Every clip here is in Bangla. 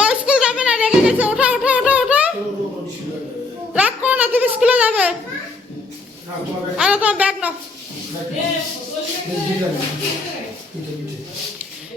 ও স্কুল যাবে না রেগে গেছে। ওঠা ওঠা ওঠা ওঠা। রাগ করো না তুমি স্কুলে যাবে। আরে তোমার ব্যাগ নাও।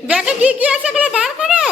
ব্যাগে কি কি আছে এগুলো বার করো?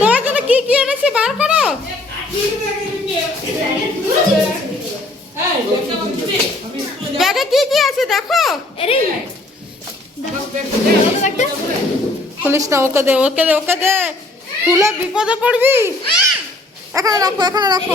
তোমার জন্য কি কি এনেছি বার করো? ব্যাগে কি কি আছে দেখো। খুলিস না ওকে দে ওকে দে ওকে দে। খুলে বিপদে পড়বি? এখানে রাখো এখানে রাখো।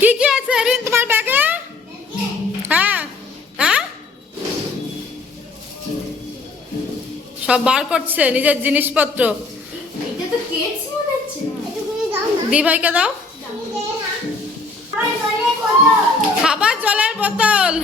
কি কি আছে, রিন, তোমার ব্যাগে? হ্যাঁ হ্যাঁ? সব বার করছে, নিজের জিনিসপত্র। দি ভাইকে দাও। খাবার জলের বোতল।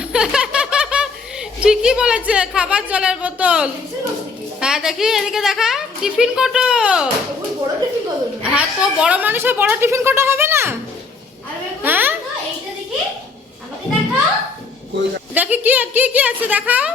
ঠিকই বলেছে, খাবার জলের বোতল। হ্যাঁ দেখি, এদিকে টিফিন হ্যাঁ তো টিফিন হবে না? হ্যাঁ? দেখি আছে, দেখাও।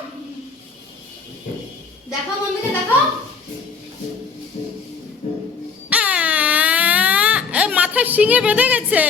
মাথায় শিঙে বেঁধে গেছে।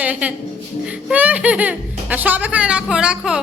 সব এখানে রাখো রাখো।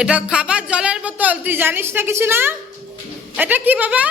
এটা খাবার জলের বোতল, তুই জানিস না কিছু না? এটা কি বাবা?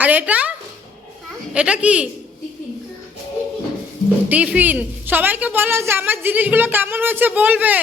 আর এটা? এটা কি? টিফিন। টিফিন সবাইকে বলো যে আমার জিনিসগুলো কেমন হয়েছে বলবে।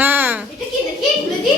হ্যাঁ। এটা কি? দেখি খুলে দি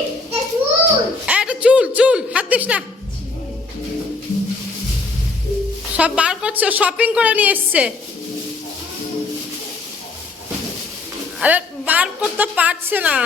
এ, এটা চুল। চুল হাত দিস না। সব বার করছে শপিং করে নিয়ে এসছে। আরে বার করতে পারছে না।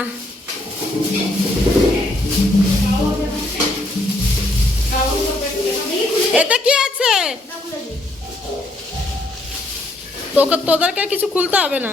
তোকে তোদেরকে কিছু খুলতে হবে না।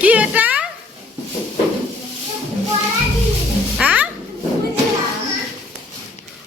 কি এটা? হ্যাঁ?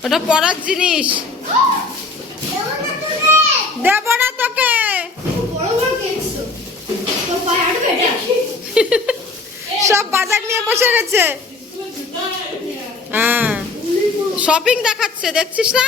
ওটা পড়ার জিনিস। দেব না তোকে। সব বাজার নিয়ে বসে গেছে হ্যাঁ। শপিং দেখাচ্ছে, দেখছিস না?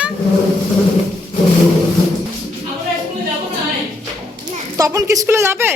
তপন কি স্কুলে যাবে?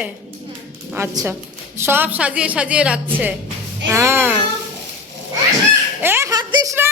আচ্ছা সব সাজিয়ে সাজিয়ে রাখছে। হ্যাঁ। এ হাত দিস না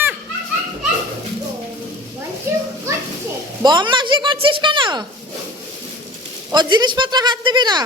বম মাসি করছিস কেন? ওর জিনিসপত্র হাত দিবি না।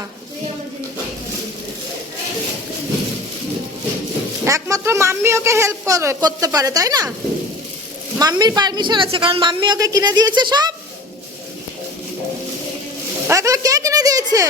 একমাত্র মাম্মি ওকে হেল্প করতে পারে, তাই না? মাম্মির পারমিশন আছে, কারণ মাম্মি ওকে কিনে দিয়েছে সব। ওগুলো কে কিনে দিয়েছে?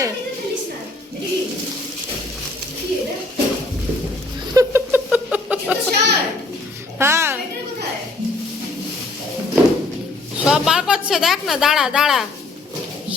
হ্যাঁ। সব বার করছে, দেখ না, দাঁড়া দাঁড়া।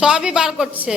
সবই বার করছে।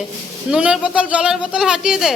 নুনের বোতল, জলের বোতল হাঁটিয়ে দে।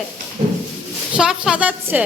সব সাজাচ্ছে।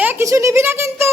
এ, কিছু নিবি না কিন্তু।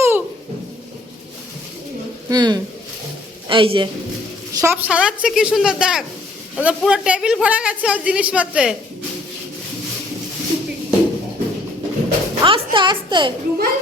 হুম, এই যে। সব সাজাচ্ছে, কি সুন্দর, দেখ। পুরো টেবিল ভরা গেছে ওর জিনিসপত্রে। আস্তে আস্তে। রুমাল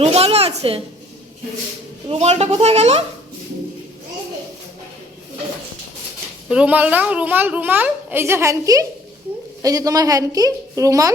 রুমালও আছে। রুমালটা কোথায় গেল? রুমাল নাও, রুমাল রুমাল। এই যে হ্যান্ডকি এই যে তোমার হ্যান্ডকি রুমাল।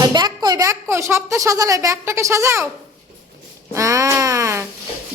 আর ব্যাগ কই ব্যাগ কই? সবটা সাজালে ব্যাগটাকে সাজাও।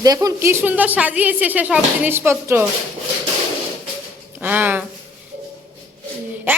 দেখুন কি সুন্দর সাজিয়েছে সে সব জিনিসপত্র। হ্যাঁ।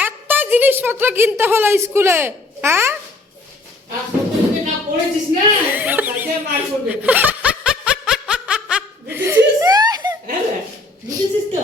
এত জিনিসপত্র কিনতে হলো স্কুলে হ্যাঁ? হ্যাঁ তো?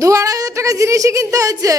দু আড়াই হাজার টাকা জিনিসই কিনতে হয়েছে।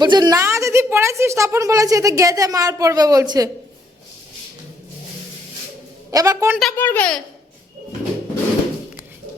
বলছে না যদি পড়েছিস তখন বলেছে এতে গেদে মার পড়বে বলছে। এবার কোনটা পড়বে?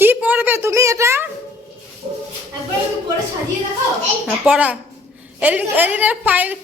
কি পড়বে তুমি এটা? পড়া। এরিন এরিনের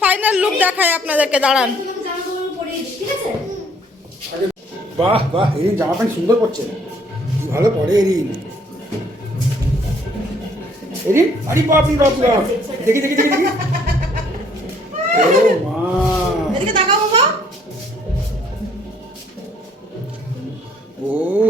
ফাইনাল লুক দেখায় আপনাদেরকে দাঁড়ান। বাহ বাহ এরিন জামা প্যান্ট সুন্দর পড়ছে ভালো পরে এরিন এরিন আরে বাপ বাপ দেখি দেখি দেখি দেখি। ও মা। এদিকে তাকাও বাবা।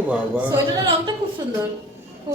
বাবা। সোয়েটারের রংটা খুব সুন্দর।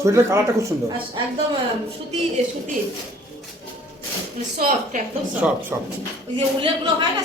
সোয়েটারের কালারটা খুব সুন্দর। একদম সুতি সুতি। সফট একদম সব সফট সব ওই যে উলেরগুলো হয় না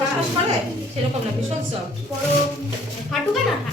ফাঁস করে? সেরকম না ভীষণ সফট বড় হাঁটু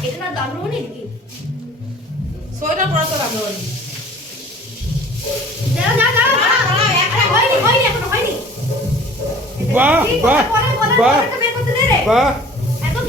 এটা না দাম নেই নাকি? সোয়েটার পরা তো লাগল না। দাঁড়া দাঁড়া দাঁড়া দাঁড়া, হয়নি হয়নি এখনও হয়নি। বাহ বাহ বলে, বলে, বলে, বাহ। বলে, বের করতে দে রে। বাহ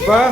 বাহ।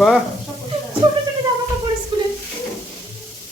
বাহ ছোট ছোট জামা কাপড় স্কুলে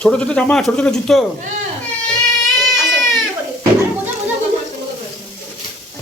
ছোট ছোট জামা ছোট ছোট জুতো আচ্ছা, জুতো পরি। আরে মোজা, মোজা, মোজা। আচ্ছা,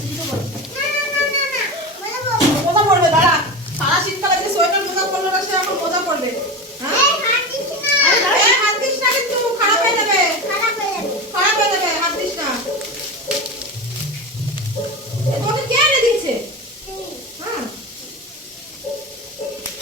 জুতো পরি। মোজা পরবে দাঁড়া সারা শীতকালে যে সোয়েটার মোজা পরলো না সে এখন মোজা পরবে হ্যাঁ? আরে দাঁড়া, এই হাত দিস না কিন্তু খারাপ হয়ে যাবে খারাপ হয়ে যাবে হাত দিস না এ তোকে কে এনে দিচ্ছে হ্যাঁ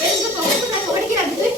এই জুতো পরবো তো, তাহলে ওখানে কি রাখবি তুই?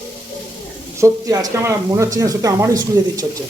সত্যি আজকে আমার মনে হচ্ছে না সত্যি আমারই স্কুলে যেতে ইচ্ছে হচ্ছে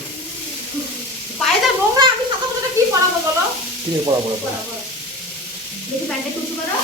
আমি সাদা মোজাটা কি পরাবো বলো ঠিক আছে পড়া পড়া পড়া দেখি প্যান্টটা একটু উঁচু করো।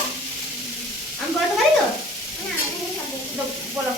আমি পরাতে পারি তো? বলো।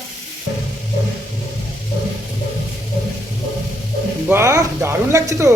বাহ দারুণ লাগছে তো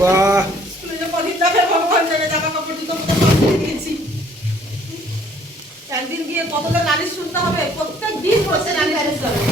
বাহ স্কুলে যে কদিন যাবে ভগবান জানে জামা কাপড় জুতো মুতো সব কিনে দিয়েছি একদিন গিয়ে কতটা নালিশ শুনতে হবে। প্রত্যেক দিন বসে নালিশ শুনতে হবে।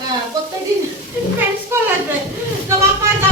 হ্যাঁ প্রত্যেক দিন কল আসবে। তো বাবা যা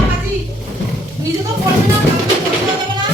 নিজে তো পড়বে না কাউকে পড়তে দেবে না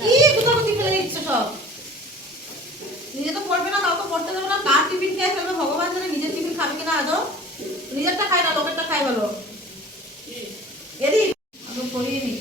কি গুতাগুতি ফেলে দিচ্ছে সব নিজে তো পড়বে না কাউকে পড়তে দেবে না কার টিফিন খেয়ে ফেলবে ভগবান জানে নিজের টিফিন খাবে কিনা আদৌ নিজেরটা খায় না লোকেরটা খায় ভালো এদি আমি পড়িয়ে নি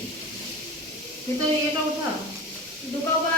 কিন্তু এটা উঠা ঢুকাও বা।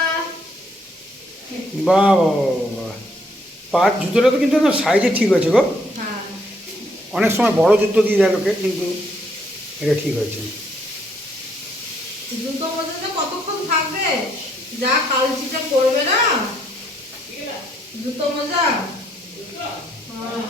বাহ বাহ বাহ, বাহ পাঁচ জুতোটা তো কিন্তু একদম সাইজে ঠিক হয়েছে গো। হ্যাঁ। অনেক সময় বড় জুতো দিয়ে দেয় লোকে কিন্তু এটা ঠিক হয়েছে। জুতো মধ্যে কতক্ষণ থাকবে? যা কালচিটা করবে না? জুতো মোজা? হ্যাঁ।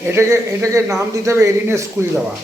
এটাকে এটাকে নাম দিতে হবে স্কুল যাওয়া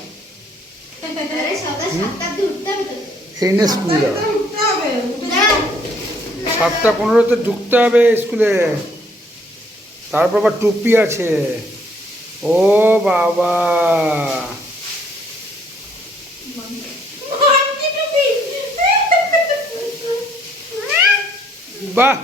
সকাল যাওয়া। সাতটা পনেরোতে ঢুকতে হবে স্কুলে। তারপর আবার টুপি আছে। ও বাবা। বাহ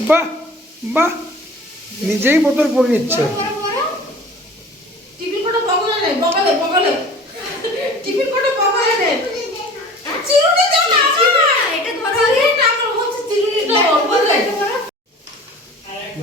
বাহ বাহ। নিজেই বোতল পরে নিচ্ছে।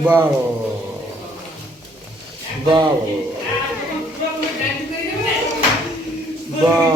বাহ। বাহ বাহ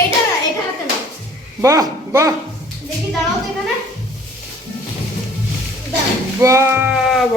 এইটা এটা হাতে নাও। বাহ বাহ দেখি দাঁড়াও তো এখানে বাহ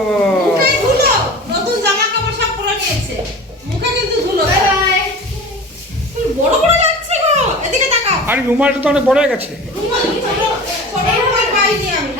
ধুলো নতুন জামা কাপড় সব পরে নিয়েছে মুখে কিন্তু ধুলো বাই বাই বড় বড় লাগছে গো এদিকে তাকাও আর রুমালটা তো অনেক বড় হয়ে গেছে রুমাল ছোট ছোট রুমাল পাইনি আমি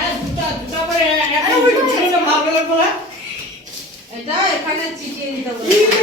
এটা এখানে চিটিয়ে নিতে বলে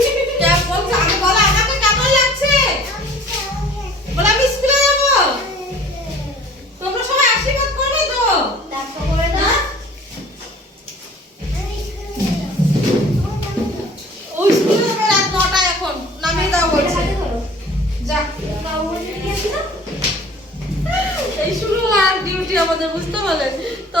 আমাদের বুঝতে পারলেন তো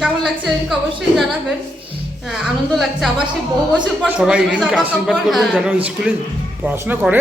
কেমন লাগছে অবশ্যই জানাবেন। আনন্দ লাগছে। আবার বহু বছর পর সবাই আশীর্বাদ করবেন হ্যাঁ। যেন স্কুলে পড়াশোনা করে।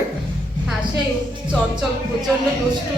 হ্যাঁ সেই চঞ্চল প্রচণ্ড দুষ্টু।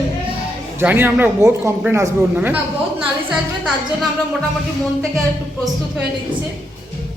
জানি আমরা বহুত কমপ্লেন আসবে ওর নামে। হ্যাঁ বহুত নালিশ আসবে। তার জন্য আমরা মোটামুটি মন থেকে একটু প্রস্তুত হয়ে নিচ্ছি।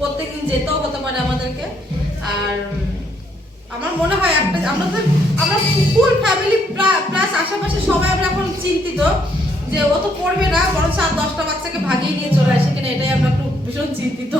প্রত্যেকদিন যেতেও হতে পারে আমাদেরকে। আর আমার মনে হয় একটা আমরা তো আমরা যে ও তো পড়বে না, বরং সাত দশটা বাচ্চাকে ভাগিয়ে নিয়ে চলে আসে কিনা এটাই আমরা একটু ভীষণ চিন্তিত।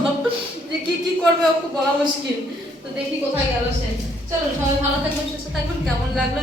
যে কি কি করবে ও খুব বলা মুশকিল। তো দেখি কোথায় গেল সে। চলো, সবাই ভালো থাকবেন, সুস্থ থাকবেন, কেমন লাগল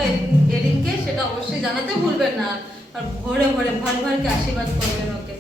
এরিনকে সেটা অবশ্যই জানাতে ভুলবেন না। আর ভরে ভরে, ভার ভারকে আশীর্বাদ করবেন ওকে।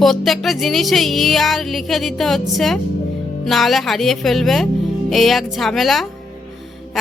প্রত্যেকটা জিনিসে ই আর লিখে দিতে হচ্ছে না হলে হারিয়ে ফেলবে। এই এক ঝামেলা।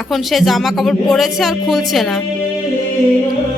এখন সে জামা কাপড় পরেছে আর খুলছে না। Savior.